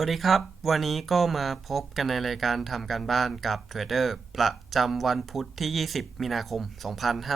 สวัสดีครับ วันนี้ก็มาพบกันในรายการทำการบ้านกับเทรดเดอร์ประจำวันพุธที่ 20 มีนาคม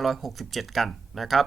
2567 กันนะครับ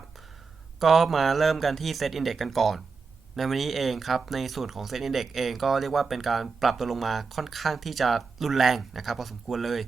ก็มาเริ่มกันที่เซตอินเด็กกันก่อน ในวันนี้เองครับ ในส่วนของเซตอินเด็กเองก็เรียกว่าเป็นการปรับตัวลงมาค่อนข้างที่จะรุนแรงนะครับพอสมควรเลย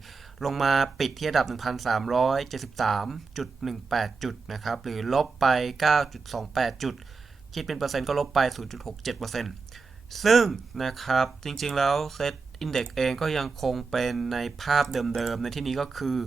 ลงมาปิดที่ระดับ 1,373.18 จุดนะครับหรือลบไป 9.28 จุด คิดเป็นเปอร์เซ็นต์ก็ลบไป 0.67%ซึ่ ซึ่งนะครับ จริงๆแล้วเซตอินเด็กเองก็ยังคงเป็นในภาพเดิมๆ ในที่นี้ก็คือ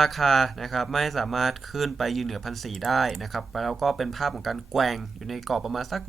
ราคานะครับไม่สามารถขึ้นไปยืนเหนือพันสได้นะครับแล้วก็เป็นภาพของการแกว่งอยู่ในกรอบประมาณสัก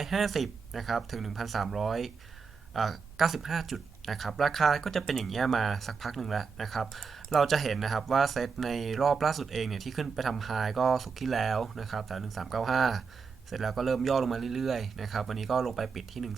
1,350นะครับถึง 1,395 จุดนะครับราคาก็จะเป็นอย่างนี้มาสักพักหนึ่งแล้วนะครับเราจะเห็นนะครับว่าเซตในรอบล่าสุดเองเนี่ยที่ขึ้นไปทำไฮก็สุกที่แล้วนะครับแต่1395 เสร็จแล้วก็เริ่มย่อลงมาเรื่อยๆนะครับวันนี้ก็ลงไปปิดที่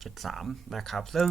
1373นะครับซึ่ง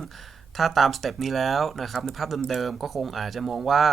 ถ้าตามสเต็ปนี้แล้วนะครับในภาพเดิมๆก็คงอาจจะมองว่า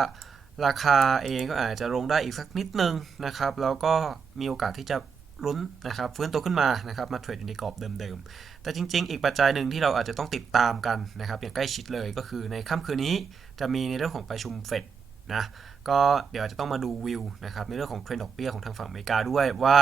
ราคาเองก็อาจจะลงได้อีกสักนิดนึงนะครับแล้วก็มีโอกาสที่จะลุ้นนะครับฟื้นตัวขึ้นมานะครับมาเทรดอยู่ในกรอบเดิมๆ แต่จริงๆ อีกปัจจัยหนึ่งที่เราอาจจะต้องติดตามกันนะครับอย่างใกล้ชิดเลยก็คือในค่ำคืนนี้จะมีในเรื่องของประชุมเฟดนะก็เดี๋ยวอาจจะต้องมาดูวิวนะครับในเรื่องของเทรนด์ดอกเบี้ยของทางฝั่งอเมริกาด้วยว่า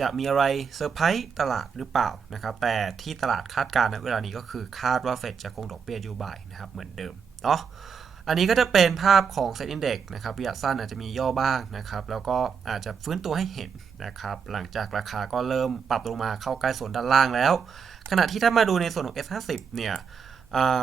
จะมีอะไรเซอร์ไพรส์ตลาดหรือเปล่านะครับแต่ที่ตลาดคาดการณ์ณเวลานี้ก็คือคาดว่าเฟดจะคงดอกเบี้ยยูบายนะครับเหมือนเดิมเนาะอันนี้ก็จะเป็นภาพของ Set Index นะครับระยะสั้นอาจจะมีย่อบ้างนะครับ แล้วก็อาจจะฟื้นตัวให้เห็นนะครับ หลังจากราคาก็เริ่มปรับลงมาเข้าใกล้โซนด้านล่างแล้ว ขณะที่ถ้ามาดูในส่วนของ S50 เนี่ย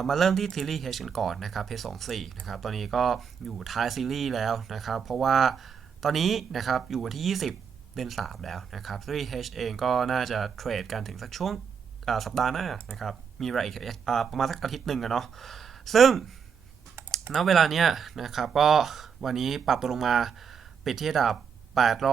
มาเริ่มที่ซีรีส์ H กันก่อนนะครับ H24 นะครับ ตอนนี้ก็อยู่ท้ายซีรีส์แล้วนะครับ เพราะว่าตอนนี้นะครับอยู่วันที่ 20 เดือน3 แล้วนะครับซีรีส์ H เองก็น่าจะเทรดกันถึงสักช่วงสัปดาห์หน้านะครับ มีรายอีกประมาณสักอาทิตย์หนึ่งอะเนาะ ซึ่งณเวลาเนี้ยนะครับก็วันนี้ปรับตัวลงมาปิดที่ระดับ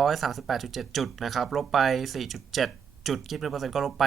838.7 จุดนะครับลบไป 4.7 จุดคิดเป็นเปอร์เซ็นต์ก็ลบไป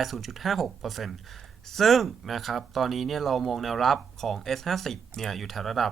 0.56%ซึ่งนะครับตอนนี้เนี่ยเรามองแนวรับของ S50 เนี่ยอยู่แถวระดับ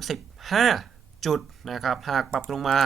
835 จุดนะครับหากปรับลงมา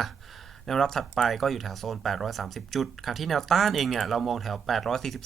แนวรับถัดไปก็อยู่แถวโซน 830 จุดขณะที่แนวต้านเองเนี่ย เรามองแถว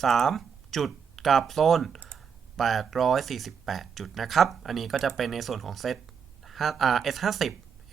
843 จุดกับโซน 848 จุดนะครับ อันนี้ก็จะเป็นในส่วนของเซต S50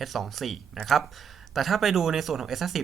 S24 นะครับ แต่ถ้าไปดูในส่วนของ S50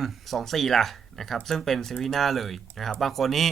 M24 ล่ะนะครับ ซึ่งเป็นซีรีส์หน้าเลยนะครับ บางคนนี่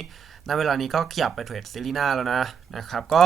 ณเวลานี้ก็ขยับไปเทรดซีรีส์หน้าแล้วนะนะครับ ก็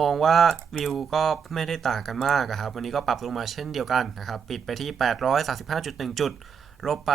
มองว่าวิวก็ไม่ได้ต่างกันมากครับ วันนี้ก็ปรับลงมาเช่นเดียวกันนะครับ ปิดไปที่ 835.1 จุด ลบไป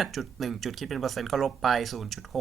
5.1 จุดคิดเป็นเปอร์เซ็นต์ก็ลบไป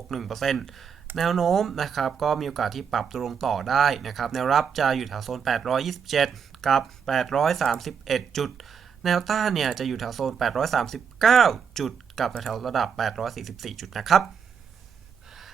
0.61%แนวโน้มนะครับก็มีโอกาสที่ปรับตัวลงต่อได้นะครับ แนวรับจะอยู่แถวโซน 827 กับ 831 จุด แนวต้านเนี่ยจะอยู่แถวโซน 839 จุด กับแถวระดับ 844 จุดนะครับ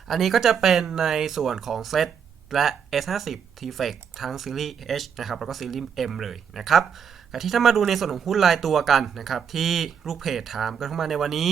อันนี้ก็จะเป็นในส่วนของเซต และ S50 t f e c ทั้งซีรีส์ H นะครับแล้วก็ซีรีส์ M เลยนะครับแต่ที่ถ้ามาดูในส่วนของหุ้นรายตัวกันนะครับที่ลูกเพจถามกันเข้ามาในวันนี้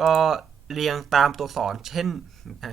ก็เรียงตามตัวสอนเช่น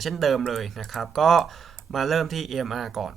เช่นเดิมเลยนะครับ ก็มาเริ่มที่ EMR ก่อน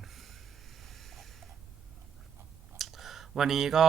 วันนี้ก็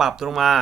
ปรับลงมา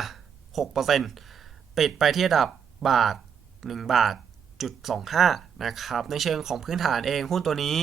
6%ปิดไปที่ระดับบาท 1 บาทจุด25นะครับในเชิงของพื้นฐานเองหุ้นตัวนี้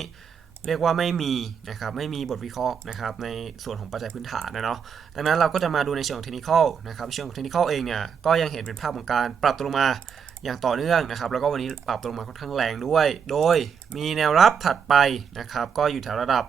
เรียกว่าไม่มีนะครับไม่มีบทวิเคราะห์นะครับในส่วนของปัจจัยพื้นฐานนะเนาะดังนั้นเราก็จะมาดูในเชิงของเทคนิคนะครับเชิงของเทคนิคเองเนี่ยก็ยังเห็นเป็นภาพของการปรับตัวลงมาอย่างต่อเนื่องนะครับ แล้วก็วันนี้ปรับตัวลงมาค่อนข้างแรงด้วย โดยมีแนวรับถัดไปนะครับ ก็อยู่แถวระดับ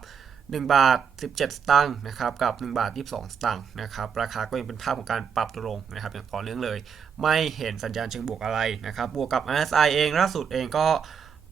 1 บาท 17 สตางค์นะครับกับ 1 บาท 22 สตางค์นะครับราคาก็ยังเป็นภาพของการปรับตัวลงนะครับอย่างต่อเนื่องเลย ไม่เห็นสัญญาณเชิงบวกอะไรนะครับบวกกับ RSI เองล่าสุดเองก็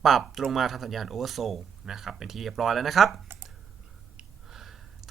ปรับลงมาทำสัญญาณโอเวอร์โซ นะครับเป็นที่เรียบร้อยแล้วนะครับ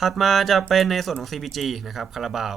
ถัดมาจะเป็นในส่วนของ CPG นะครับคาราบาว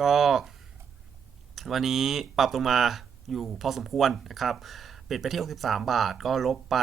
ก็ วันนี้ปรับลงมาอยู่พอสมควรนะครับปิดไปที่ 63 บาทก็ลบไป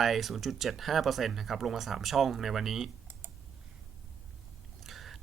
0.75%นะครับลงมา 3 ช่องในวันนี้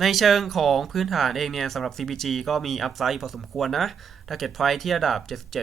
ในเชิงของพื้นฐานเองเนี่ยสำหรับ CPG ก็มีอัพไซด์พอสมควรนะ Target Price ที่ระดับ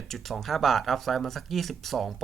77.25 บาท อัพไซด์มาสัก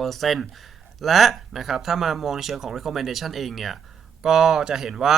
22% และนะครับถ้ามามองในเชิงของ Recommendation เองเนี่ย ก็จะเห็นว่า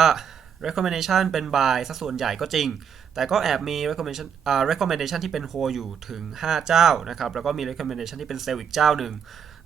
recommendation เป็น buy สัส่วนใหญ่ก็จริง แต่ก็แอบมี recommendation อ่า recommendation ที่เป็น hold อยู่ถึง 5 เจ้านะครับ แล้วก็มี recommendation ที่เป็น sell อีกเจ้าหนึ่ง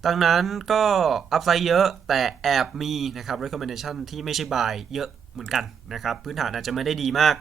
ดังนั้นก็ upside เยอะแต่แอบมีนะครับ recommendation ที่ไม่ใช่ buy เยอะเหมือนกันนะครับ พื้นฐานอาจจะไม่ได้ดีมาก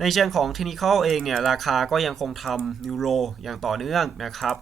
ในเชิงของ technical เองเนี่ย ราคาก็ยังคงทำ new low อย่างต่อเนื่องนะครับ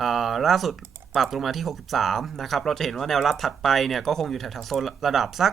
อ่าล่าสุด ปรับลงมาที่ 63 นะครับ เราจะเห็นว่าแนวรับถัดไปเนี่ยก็คงอยู่แถวๆโซนระดับสัก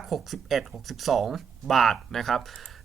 61-62 บาทนะครับ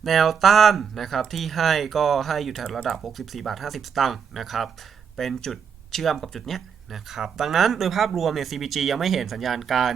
แนวต้านนะครับที่ให้ก็ให้อยู่แถวระดับ 64 บาท 50 สตางค์นะครับ เป็นจุดเชื่อมกับจุดเนี้ยนะครับ ดังนั้นโดยภาพรวมเนี่ย CPG ยังไม่เห็นสัญญาณการ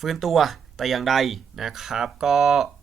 ฟื้นตัวแต่อย่างใดนะครับ ก็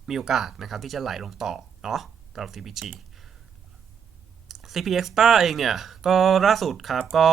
มีโอกาสนะครับที่จะไหลลงต่อเนาะสำหรับ CPG CP Extra เองเนี่ยก็ล่าสุดครับก็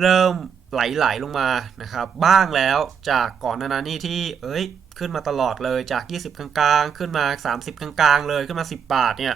เริ่ม ไหลๆลงมานะครับบ้างแล้วจากก่อนหนานั้นนี่ที่เอ้ยขึ้นมาตลอดเลยจาก 20 กลางๆ ขึ้นมา 30 กลางๆ เลยขึ้นมา 10 บาทเนี่ย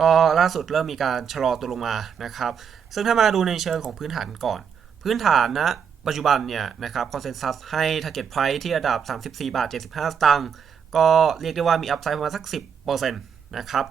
ก็ล่าสุดเริ่มมีการชะลอตัวลงมานะครับซึ่งถ้ามาดูในเชิงของพื้นฐานก่อน พื้นฐานนะปัจจุบันเนี่ยนะครับคอนเซนแซสให้ target price ที่ระดับ 34 บาท 75 สตางค์ก็เรียกได้ว่ามี upside ประมาณสัก 10%นะครับ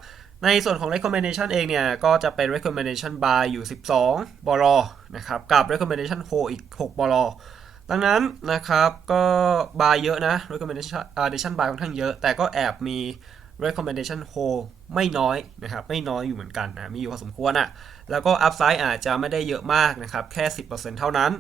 ในส่วนของ recommendation เองเนี่ย ก็จะเป็น recommendation buy อยู่ 12 บลนะครับ กับ recommendation hold อีก 6 บลดังนั้นนะครับก็ buy เยอะนะ recommendation addition buy ค่อนข้างเยอะ แต่ก็แอบมี recommendation hold ไม่น้อยนะครับ ไม่น้อยอยู่เหมือนกันนะ มีอยู่พอสมควรอะแล้วก็ upside อาจจะไม่ได้เยอะมากนะครับ แค่ 10%เท่านั้น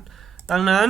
ดังนั้น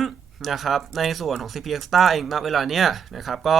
นะครับในส่วนของ CPEX Star เองณเวลาเนี้ยนะครับก็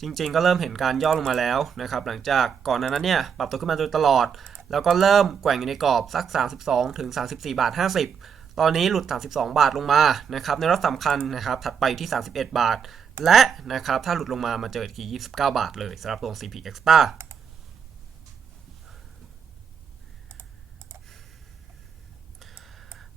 จริง ๆ ก็เริ่มเห็นการย่อลงมาแล้วนะครับหลังจากก่อนหนานั้นเนี่ยปรับตัวขึ้นมาโดยตลอด แล้วก็เริ่มแกว่งอยู่ในกรอบสัก 32ถึง34 บาท 50 ตอนนี้หลุด 32 บาทลงมานะครับในรอบสำคัญนะครับถัดไปที่ 31 บาท และนะครับถ้าหลุดลงมามาเจออีกที29 บาทเลยสำหรับตัว CP Extra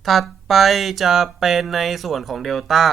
ถัดไปจะเป็นในส่วนของ Delta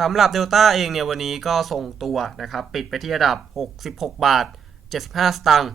สำหรับ Delta เองเนี่ยวันนี้ก็ทรงตัวนะครับปิดไปที่ระดับ 66 บาท 75 สตางค์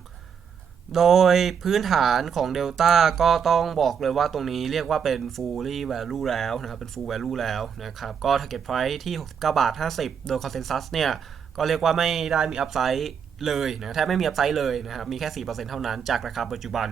โดยพื้นฐานของ Delta ก็ต้องบอกเลยว่าตรงนี้เรียกว่าเป็น fully value แล้วนะครับเป็น full value แล้วนะครับก็ target price ที่ 69 บาท 50 โดย consensus เนี่ยก็เรียกว่าไม่ได้มี upside เลยนะแทบไม่มี upside เลยนะครับมีแค่ 4%เท่านั้นจากราคาปัจจุบัน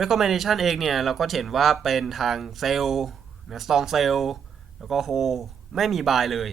recommendation เองเนี่ยเราก็เห็นว่าเป็นทางเซลล์นะ strong sell แล้วก็ hold ไม่มี buy เลย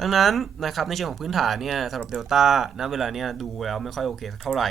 ดังนั้นนะครับในเชิงของพื้นฐานเนี่ยสำหรับ Delta ณเวลาเนี่ยดูแล้วไม่ค่อยโอเคเท่าไหร่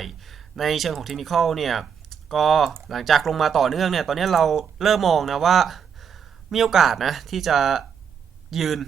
ในเชิงของ Technical เนี่ยก็หลังจากลงมาต่อเนื่องเนี่ยตอนนี้เราเริ่มมองนะว่ามีโอกาสนะที่จะยืน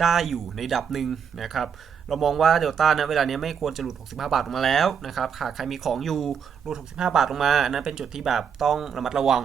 ได้อยู่ในดับหนึ่งนะครับเรามองว่าเดลต้านะเวลานี้ไม่ควรจะหลุด 65 บาทลงมาแล้วนะครับหากใครมีของอยู่หลุด 65 บาทลงมาอันนั้นเป็นจุดที่แบบต้องระมัดระวัง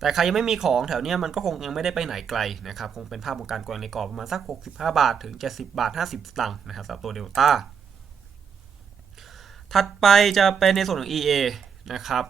แต่ใครยังไม่มีของแถวเนี้ยมันก็คงยังไม่ได้ไปไหนไกลนะครับ คงเป็นภาพของการแกว่งในกรอบประมาณสัก 65 บาท ถึง 70 บาท 50 สตางค์นะครับสำหรับตัวเดลต้าถัดไปจะเป็นในส่วนของ EA นะครับ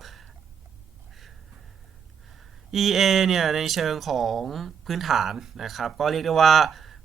EA เนี่ยในเชิงของพื้นฐานนะครับ ก็เรียกได้ว่า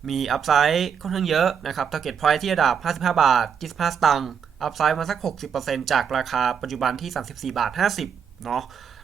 มีอัพไซด์ค่อนข้างเยอะนะครับ target price ที่ระดับ 55 บาท 25 สตางค์ อัพไซด์มาสัก 60%จากราคาปัจจุบันที่ 34 บาท 50 เนาะ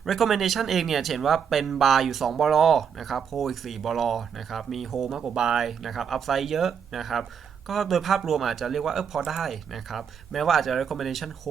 recommendation เองเนี่ยเห็นว่าเป็นบายอยู่ 2 บลนะครับโฮอีก 4 บลนะครับมีโฮมากกว่าบายนะครับอัพไซด์เยอะนะครับก็โดยภาพรวมอาจจะเรียกว่าเออพอได้นะครับแม้ว่าอาจจะ recommendation โฮ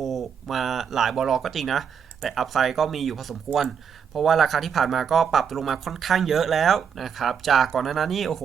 มาหลายบลก็จริงนะ แต่อัพไซด์ก็มีอยู่พอสมควร เพราะว่าราคาที่ผ่านมาก็ปรับตัวลงมาค่อนข้างเยอะแล้วนะครับจากก่อนหน้านั้โอ้โห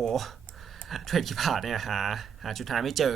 เทรดกี่บาทเนี่ยหาหาจุดหายไม่เจอ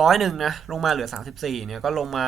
ร้อยหนึ่งนะลงมาเหลือ 34เนี่ยก็ลงมา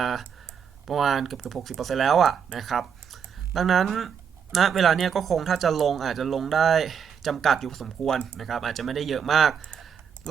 ประมาณเกือบเกือบหกสิบเปอร์เซ็นต์แล้วอะนะครับ ดังนั้นนะเวลาเนี้ยก็คงถ้าจะลงอาจจะลงได้จำกัดอยู่พอสมควรนะครับ อาจจะไม่ได้เยอะมาก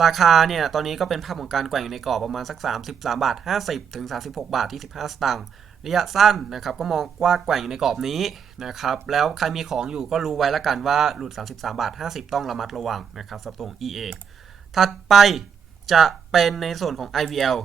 ราคาเนี่ยตอนนี้ก็เป็นภาพของการแกว่งอยู่ในกรอบประมาณสัก 33 บาท 50 ถึง 36 บาทที่ 15 สตางค์ระยะสั้นนะครับก็มองว่าแกว่งอยู่ในกรอบนี้นะครับแล้วใครมีของอยู่ก็รู้ไว้ล้วกันว่าหลุด 33 บาท 50 ต้องระมัดระวังนะครับสำหรับตรง EA ถัดไปจะเป็นในส่วนของ IVL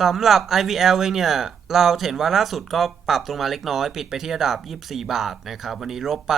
สำหรับ IVL เองเนี่ย เราเห็นว่าล่าสุดก็ปรับตรงมาเล็กน้อย ปิดไปที่ระดับ 24 บาทนะครับ วันนี้ลบไป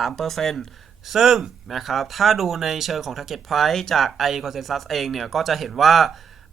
1.23%ซึ่งนะครับ ถ้าดูในเชิงของ target price จาก i consensus เองเนี่ย ก็จะเห็นว่า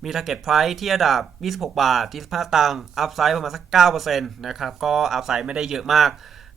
มี target price ที่ระดับ 26 บาท25ตังค์ upside ประมาณสัก 9%นะครับ ก็ upside ไม่ได้เยอะมาก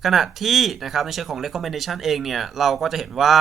ขณะที่นะครับในเชิงของ recommendation เองเนี่ย เราก็จะเห็นว่า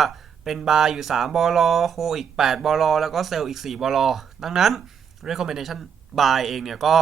เป็นบาร์อยู่ 3บลโฮอีก 8บลแล้วก็เซลล์อีก 4บลดังนั้น recommendation buy เองเนี่ยก็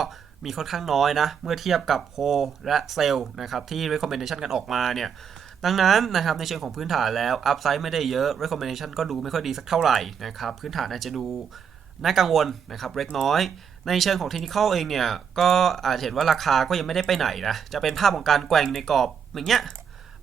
มีค่อนข้างน้อยนะ เมื่อเทียบกับโฮและเซลนะครับที่ recommendation กันออกมาเนี่ยดังนั้นนะครับในเชิงของพื้นฐานแล้ว upside ไม่ได้เยอะ recommendation ก็ดูไม่ค่อยดีสักเท่าไหร่นะครับพื้นฐานอาจจะดูน่ากังวลนะครับเล็กน้อย ในเชิงของ technical เองเนี่ยก็อาจเห็นว่าราคาก็ยังไม่ได้ไปไหนนะจะเป็นภาพของการแกว่งในกรอบอย่างเงี้ย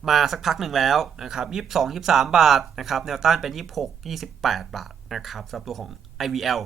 มาสักพักหนึ่งแล้วนะครับ22 23 บาทนะครับแนวต้านเป็น 26 28 บาทนะครับสำหรับตัวของ IVL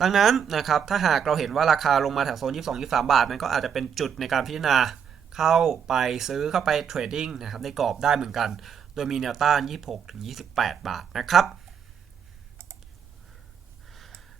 ดังนั้นนะครับถ้าหากเราเห็นว่าราคาลงมาแถวโซน 22 23 บาท นั้นก็อาจจะเป็นจุดในการพิจารณาเข้าไปซื้อเข้าไปเทรดดิ้งนะครับในกรอบได้เหมือนกัน โดยมีแนวต้าน 26 ถึง 28 บาทนะครับ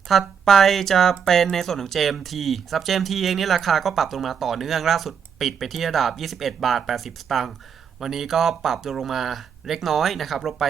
ถัดไปจะเป็นในส่วนของ JMT ซับ JMT เองนี่ราคาก็ปรับลงมาต่อเนื่องล่าสุดปิดไปที่ระดับ 21 บาท 80 สตางค์วันนี้ก็ปรับตัวลงมาเล็กน้อยนะครับลบไป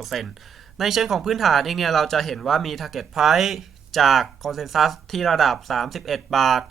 0.91%ในเชิงของพื้นฐานเองเนี่ยเราจะเห็นว่ามี target price จาก consensus ที่ระดับ 31 บาท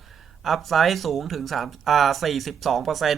อัพไซด์สูงถึง3อ่า42%น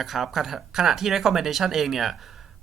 ะครับขณะขณะที่ recommendation เองเนี่ย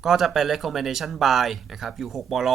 ก็จะเป็น recommendation buy นะครับ อยู่ 6บล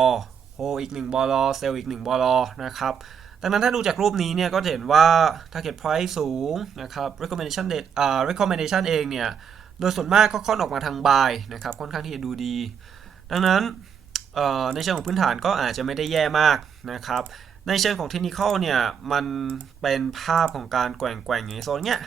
โฮอีก 1บลเซลอีก 1บลนะครับดังนั้นถ้าดูจากรูปนี้เนี่ย ก็จะเห็นว่า target price สูงนะครับ recommendation date อ่า recommendation เองเนี่ย โดยส่วนมากก็ค่อนออกมาทาง buy นะครับ ค่อนข้างที่จะดูดี ดังนั้นในเชิงของพื้นฐานก็อาจจะไม่ได้แย่มากนะครับ ในเชิงของเทคนิคเนี่ย มันเป็นภาพของการแกว่งแกว่งๆอยู่ในโซนเนี้ย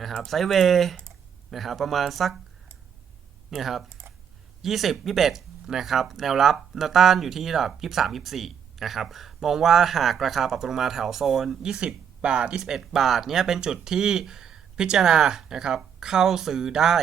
นะครับไซเวย์นะครับประมาณสักเนี่ยครับ 20 21นะครับแนวรับแนวต้านอยู่ที่ระดับ 23 24นะครับมองว่าหากราคาปรับลงมาแถวโซน 20 บาท 21 บาทเนี่ยเป็นจุดที่พิจารณานะครับเข้าซื้อได้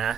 นะ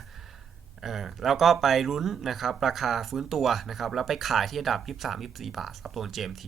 อแล้วก็ไปรุ้นนะครับราคาฟื้นตัวนะครับแล้วไปขายที่ระดับ 23 24 บาทสำหรับตัว GMT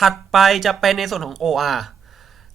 ถัดไปจะเป็นในส่วนของ OR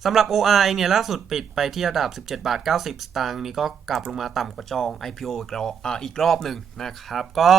สำหรับ OR เองเนี่ยล่าสุดปิดไปที่ระดับ 17 บาท 90 สตางค์นี่ก็กลับลงมาต่ำกว่าจอง IPO อีกรอบออีกรอบหนึ่งนะครับ ก็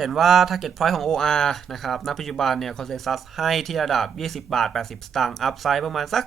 เห็นว่า target price ของ OR นะครับณปัจจุบันเนี่ย consensus ให้ที่ระดับ 20 บาท 80 สตางค์ upside ประมาณสัก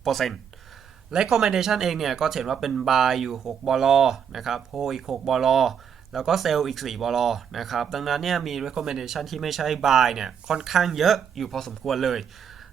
16% recommendation เองเนี่ยก็เห็นว่าเป็น buy อยู่ 6บลนะครับ hold อีก 6บลแล้วก็ sell อีก 4บลนะครับ ดังนั้นเนี่ยมี recommendation ที่ไม่ใช่ buy เนี่ยค่อนข้างเยอะอยู่พอสมควรเลย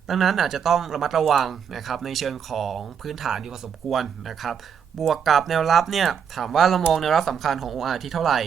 ดังนั้นอาจจะต้องระมัดระวังนะครับในเชิงของพื้นฐานอยู่พอสมควรนะครับ บวกกับแนวรับเนี่ยถามว่าเรามองแนวรับสำคัญของ OR ที่เท่าไหร่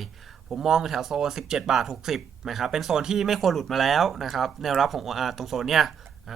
ผมมองแถวโซน 17 บาท 60นะครับเป็นโซนที่ไม่ควรหลุดมาแล้วนะครับแนวรับของ OR ตรงโซนเนี่ย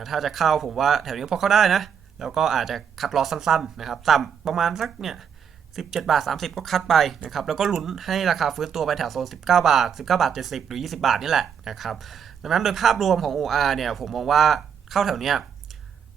ถ้าจะเข้าผมว่าแถวนี้พอเข้าได้นะ แล้วก็อาจจะคัดลอสสั้นๆนะครับต่ำประมาณสักเนี่ย17 บาท 30 ก็คัดไปนะครับแล้วก็ลุ้นให้ราคาฟื้นตัวไปแถวโซน 19 บาท 19 บาท 70 หรือ 20 บาทนี่แหละนะครับดังนั้นโดยภาพรวมของ OR เนี่ยผมมองว่าเข้าแถวเนี้ย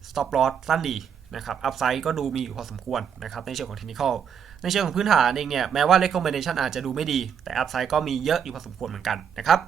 stop loss สั้นดีนะครับ upside ก็ดูมีอยู่พอสมควรนะครับในเชิงของ technical ในเชิงของพื้นฐานเองเนี่ยแม้ว่า recommendation อาจจะดูไม่ดี แต่ upside ก็มีเยอะอยู่พอสมควรเหมือนกันนะครับ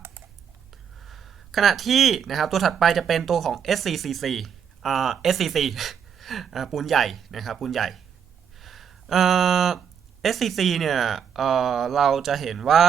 ขณะที่นะครับตัวถัดไปจะเป็นตัวของ SCCC อ่า SCC ปูนใหญ่นะครับปูนใหญ่เอ่อ SCC เนี่ยเเราจะเห็นว่า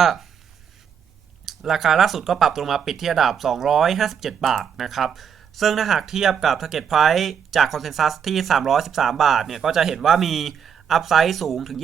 ราคาล่าสุดก็ปรับตัวลงมาปิดที่ระดับ 257 บาทนะครับซึ่งถ้าหากเทียบกับ target price จาก consensus ที่ 313 บาทเนี่ยก็จะเห็นว่ามี upside สูงถึง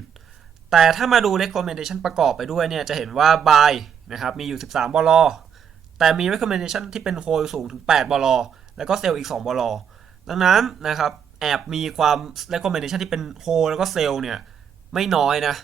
21%แต่ถ้ามาดู recommendation ประกอบไปด้วยเนี่ยจะเห็นว่า buy นะครับมีอยู่ 13 บล แต่มี recommendation ที่เป็น hold สูงถึง 8 บล แล้วก็ sell อีก 2 บล ดังนั้นนะครับแอบมีความ recommendation ที่เป็น hold แล้วก็ sell เนี่ยไม่น้อยนะ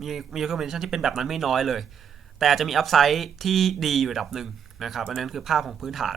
มีมี recommendation ที่เป็นแบบนั้นไม่น้อยเลย แต่จะมี upside ที่ดีอยู่ระดับหนึ่งนะครับอันนั้นคือภาพของพื้นฐาน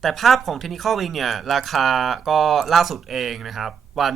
แต่ภาพของ technical เองเนี่ยราคาก็ล่าสุดเองนะครับ วัน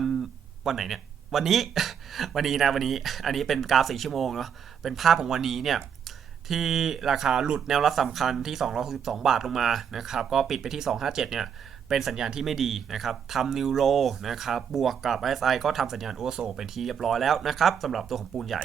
วันไหนเนี่ยวันนี้วันนี้นะวันนี้อันนี้เป็นกราฟ4ชั่วโมงเนาะเป็นภาพของวันนี้เนี่ยที่ราคาหลุดแนวรับสำคัญที่ 262 บาทลงมานะครับก็ปิดไปที่ 257 เนี่ย เป็นสัญญาณที่ไม่ดีนะครับทำนิวโรนะครับบวกกับ RSI ก็ทำสัญญาณโอโซเป็นที่เรียบร้อยแล้วนะครับสำหรับตัวของปูนใหญ่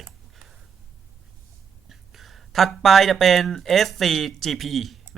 ถัดไปจะเป็น SCGP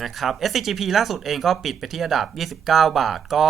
นะครับ SCGP ล่าสุดเองก็ปิดไปที่ระดับ 29 บาท ก็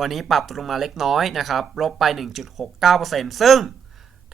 วันนี้ปรับตัวลงมาเล็กน้อยนะครับลบไป 1.69%ซึ่ง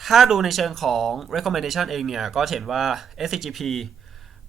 ถ้าดูในเชิงของ recommendation เองเนี่ย ก็เห็นว่า SCGP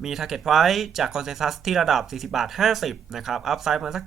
มี target price จาก consensus ที่ระดับ 40 บาท 50 นะครับ upside มาสัก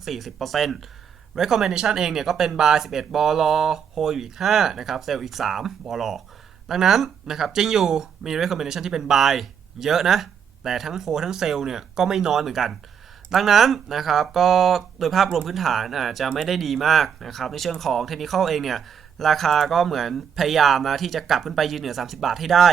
40% recommendation เองเนี่ยก็เป็น buy 11บล hold อยู่อีก 5 นะครับ sell อีก 3บลดังนั้นนะครับจริงอยู่มี recommendation ที่เป็น buy เยอะนะ แต่ทั้ง hold ทั้ง sell เนี่ยก็ไม่น้อยเหมือนกัน ดังนั้นนะครับก็โดยภาพรวมพื้นฐานอาจจะไม่ได้ดีมากนะครับในเชิงของเทคนิคเองเนี่ยราคาก็เหมือนพยายามนะที่จะกลับขึ้นไปยืนเหนือ 30 บาทให้ได้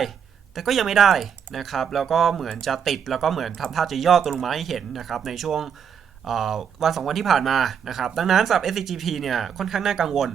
แต่ก็ยังไม่ได้นะครับ แล้วก็เหมือนจะติดแล้วก็เหมือนทำท่าจะย่อตัวลงมาให้เห็นนะครับในช่วงวันสองวันที่ผ่านมานะครับ ดังนั้นสำหรับ SCGP เนี่ยค่อนข้างน่ากังวล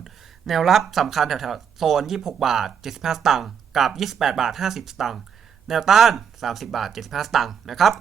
แนวรับสำคัญแถวๆโซน 26 บาท 75 สตางค์กับ 28 บาท 50 สตางค์แนวต้าน 30 บาท 75 สตางค์นะครับ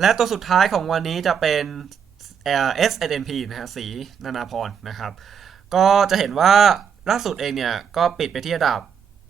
และตัวสุดท้ายของวันนี้จะเป็น SNP นะฮะสีนานาพรนะครับ ก็จะเห็นว่าล่าสุดเองเนี่ยก็ปิดไปที่ระดับ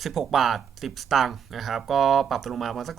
16 บาท 10 สตางค์นะครับ ก็ปรับตัวลงมาประมาณสัก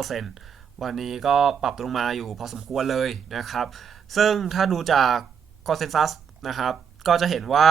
3.59%วันนี้ก็ปรับตัวลงมาอยู่พอสมควรเลยนะครับ ซึ่งถ้าดูจากคอนเซน s ัสนะครับ ก็จะเห็นว่า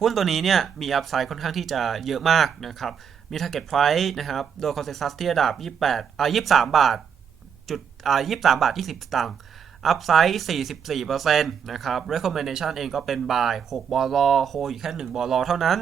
หุ้นตัวนี้เนี่ยมีอัพไซด์ค่อนข้างที่จะเยอะมากนะครับ มี target price นะครับ โดยคอนเซน s ัสที่ระดับ 28อ่า23 บาทจุดอ่า23 บาท 20 สตางค์อัพไซด์44%นะครับ recommendation เองก็เป็น buy 6 บอลอโฮอยู่แค่ 1 บอลอเท่านั้น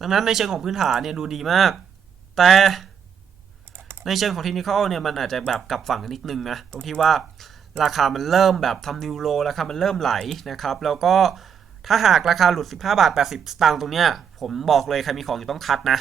ดังนั้นในเชิงของพื้นฐานเนี่ยดูดีมาก แต่ในเชิงของเทคนิคเนี่ยมันอาจจะแบบกลับฝั่งนนิดนึงนะตรงที่ว่าราคามันเริ่มแบบทำนิวโรราคามันเริ่มไหลนะครับ แล้วก็ถ้าหากราคาหลุด 15 บาท 80 สตางค์ตรงเนี้ย ผมบอกเลยใครมีของอยู่ต้องคัดนะ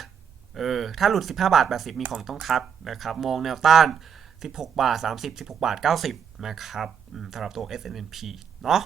เออ ถ้าหลุด 15 บาท 80 มีของต้องคัดนะครับ มองแนวต้าน 16 บาท 30 16 บาท 90 นะครับสำหรับตัว S & P เนาะ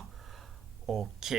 โอเค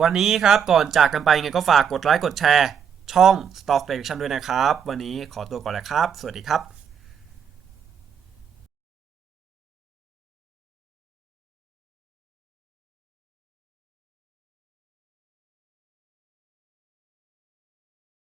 วันนี้ครับก่อนจากกันไปไงก็ฝากกดไลค์กดแชร์ ช่อง Stock Direction ด้วยนะครับ วันนี้ขอตัวก่อนแล้วครับ สวัสดีครับ